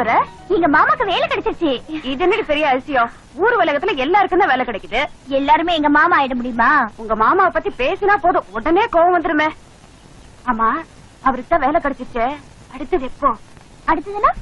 வர எங்க மாமாக்கு வேலை கிடைச்சிருச்சு. இது என்னடி பெரிய அதிசயம் ஊர் உலகத்துல எல்லாருக்கும் தான் வேலை கிடைக்குது. எல்லாருமே எங்க மாமா ஆயிட முடியுமா? உங்க மாமாவை பத்தி பேசினா போதும். உடனே கோவம் வந்துருமே. ஆமா அவருக்கு தான் வேலை கிடைச்சிருச்சு. அடுத்தது எப்போ? அடுத்ததுன்னா?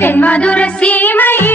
தென்மதுர சீமையில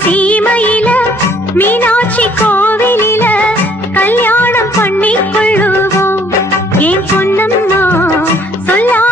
சீமையில மீனாட்சி கோவிலில கல்யாணம் பண்ணி கொள்ளுவோம் என் பொன்னம்மா சொல்லா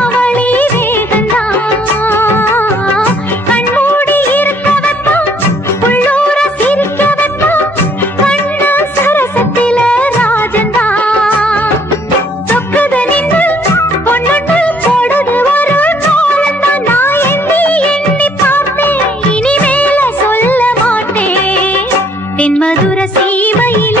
தென்மதுர சீமையில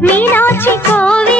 மீனாட்சி கோவிலில கல்யாணம்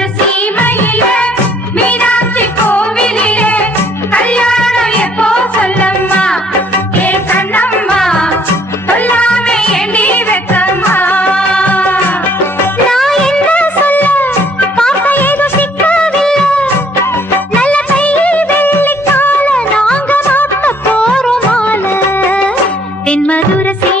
தென் மதுர சே